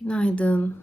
Günaydın.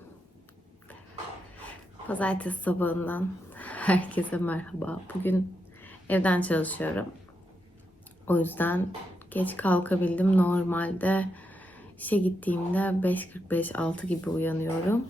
Pazartesi sabahından herkese merhaba. Bugün evden çalışıyorum. O yüzden geç kalkabildim. Normalde işe gittiğimde 5.45-6 gibi uyanıyorum.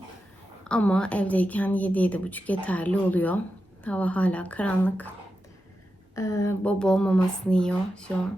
Ama evdeyken 7-7.30 yeterli oluyor. Hava hala karanlık. Ee, Bobo mamasını yiyor şu an.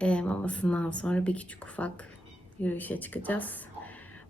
Ee, mamasından sonra bir küçük ufak yürüyüşe çıkacağız.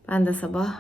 Ben de sabah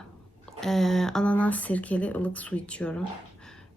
e, ananas sirkeli ılık su içiyorum.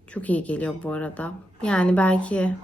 Çok iyi geliyor bu arada. Yani belki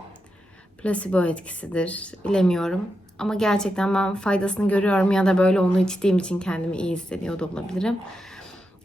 plasebo etkisidir. Bilemiyorum. Ama gerçekten ben faydasını görüyorum ya da böyle onu içtiğim için kendimi iyi hissediyor da olabilirim.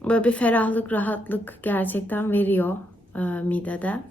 Böyle bir ferahlık, rahatlık gerçekten veriyor e, midede.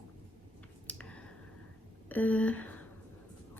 E,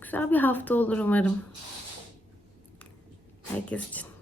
güzel bir hafta olur umarım. Herkes için.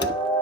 Şimdi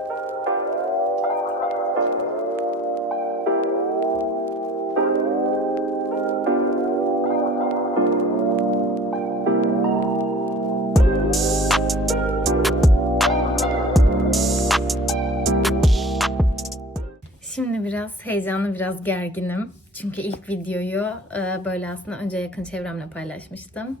heyecanlı, biraz gerginim. Çünkü ilk videoyu e, böyle aslında önce yakın çevremle paylaşmıştım.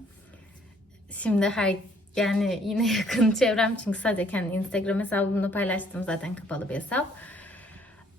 Şimdi her yani yine yakın çevrem çünkü sadece kendi Instagram hesabımda paylaştım zaten kapalı bir hesap.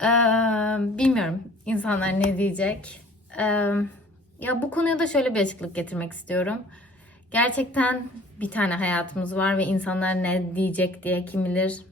Ee, bilmiyorum insanlar ne diyecek. Ee, ya bu konuya da şöyle bir açıklık getirmek istiyorum. Gerçekten bir tane hayatımız var ve insanlar ne diyecek diye kim bilir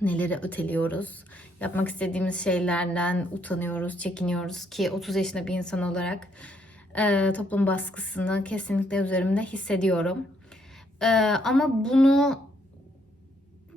neleri öteliyoruz. Yapmak istediğimiz şeylerden utanıyoruz, çekiniyoruz ki 30 yaşında bir insan olarak e, toplum baskısını kesinlikle üzerimde hissediyorum. E, ama bunu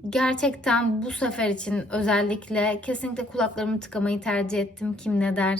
gerçekten bu sefer için özellikle kesinlikle kulaklarımı tıkamayı tercih ettim. Kim ne der,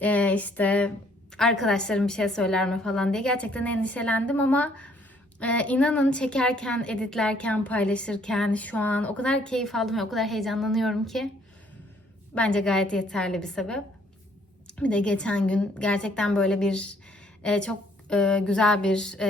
e, işte arkadaşlarım bir şey söyler mi falan diye gerçekten endişelendim ama ee, inanın çekerken, editlerken, paylaşırken şu an o kadar keyif aldım ve o kadar heyecanlanıyorum ki bence gayet yeterli bir sebep. Bir de geçen gün gerçekten böyle bir e, çok e, güzel bir e,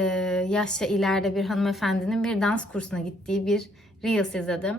yaşça ileride bir hanımefendinin bir dans kursuna gittiği bir Reels izledim.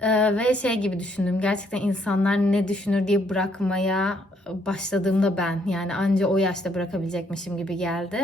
E, ve şey gibi düşündüm. Gerçekten insanlar ne düşünür diye bırakmaya başladığımda ben yani anca o yaşta bırakabilecekmişim gibi geldi.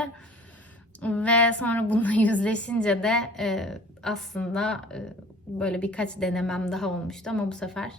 Ve sonra bununla yüzleşince de e, aslında e, böyle birkaç denemem daha olmuştu ama bu sefer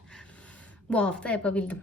bu hafta yapabildim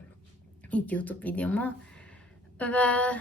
ilk YouTube videomu. Ve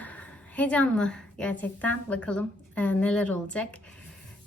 heyecanlı gerçekten. Bakalım e, neler olacak.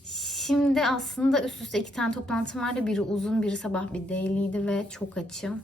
Şimdi aslında üst üste iki tane toplantım vardı. Biri uzun, biri sabah bir daily'ydi ve çok açım.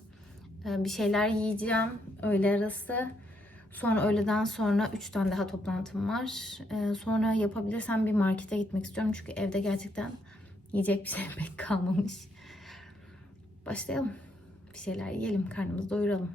E, bir şeyler yiyeceğim öğle arası. Sonra öğleden sonra 3 tane daha toplantım var. Ee, sonra yapabilirsem bir markete gitmek istiyorum. Çünkü evde gerçekten yiyecek bir şey pek kalmamış. Başlayalım. Bir şeyler yiyelim, karnımızı doyuralım.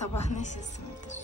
sabah neşesindir.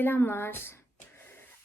Selamlar.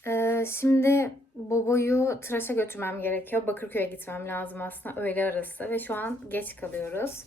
Ee, şimdi Bobo'yu tıraşa götürmem gerekiyor. Bakırköy'e gitmem lazım aslında öğle arası ve şu an geç kalıyoruz.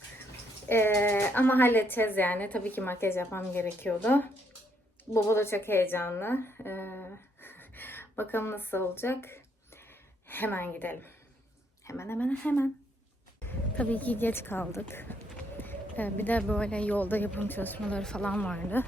Ee, ama halledeceğiz yani. Tabii ki makyaj yapmam gerekiyordu. Bobo da çok heyecanlı. Ee, bakalım nasıl olacak. Hemen gidelim. Hemen hemen hemen. Tabii ki geç kaldık. Ee, bir de böyle yolda yapım çalışmaları falan vardı.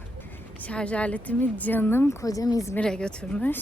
Şarj aletimi canım kocam İzmir'e götürmüş.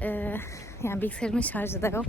Ee, yani bilgisayarımın şarjı da yok.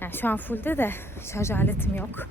Yani şu an fullde de şarj aletim yok.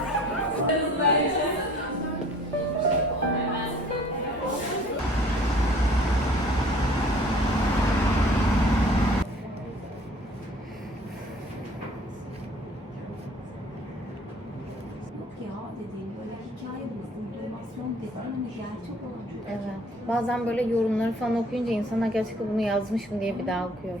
Bazen böyle yorumları falan okuyunca insana gerçekten bunu yazmışım diye bir daha okuyorum.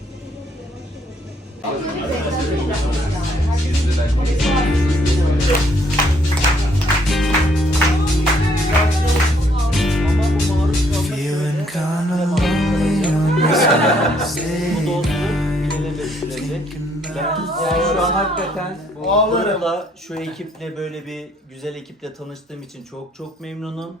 Hakikaten grupla, şu ekiple böyle bir güzel ekiple tanıştığım için çok çok memnunum.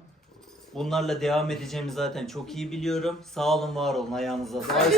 Bunlarla devam edeceğimi zaten çok iyi biliyorum. Sağ olun, var olun. Ayağınıza sağlık.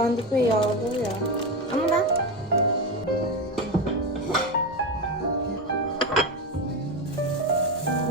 Dandik ve yağlı ya. Ama ben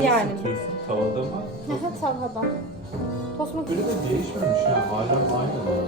yani tavada mı? Aha tavada. Tost? Böyle de değişmemiş ha. Hala aynı var.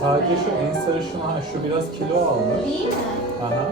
Sadece şu en sarışın ha şu biraz kilo almış. İyi mi? Aha.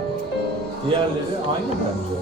Diğerleri aynı bence.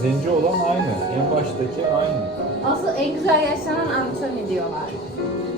Zenci olan aynı. En baştaki aynı. Asıl en güzel yaşlanan Anthony diyorlar.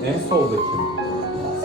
En soldaki mi?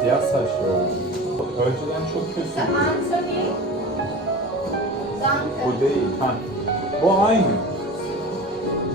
Siyah saçlı olan. Önceden çok kötü. Anthony O değil. Ha. Bu aynı.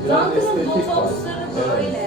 Biraz Duncan'ın estetik var. botoksları böyle.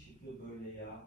Yakışıklı böyle ya.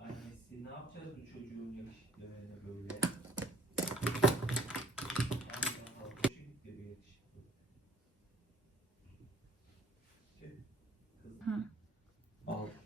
Annesi ne yapacağız bu çocuğun yakışıklılığına böyle?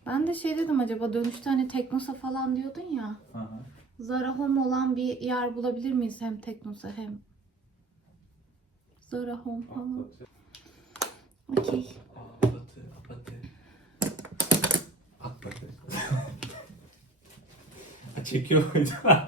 Ben de şey dedim acaba dönüşte hani Teknosa falan diyordun ya. Aha. Zara Home olan bir yer bulabilir miyiz hem Teknosa hem Zara Home falan. Okey. Çekiyor muydu?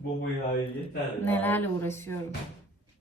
Mu ya yeter ya. Nelerle uğraşıyorum.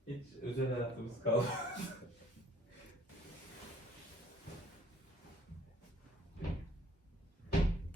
Hiç özel hayatımız kalmadı.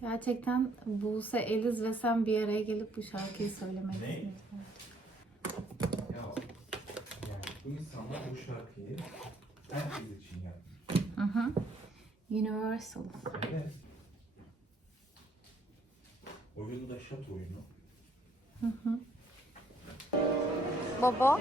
Gerçekten Buse, Eliz ve sen bir araya gelip bu şarkıyı söylemelisiniz. Ya yani bu insanlar bu şarkıyı herkes için yapmış. Hı hı. Universal. Evet. Oyun da şat oyunu. Baba.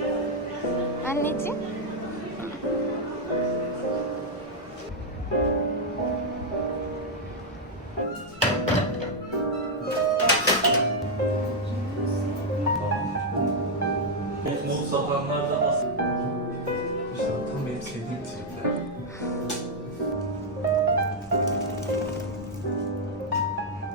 Anneciğim.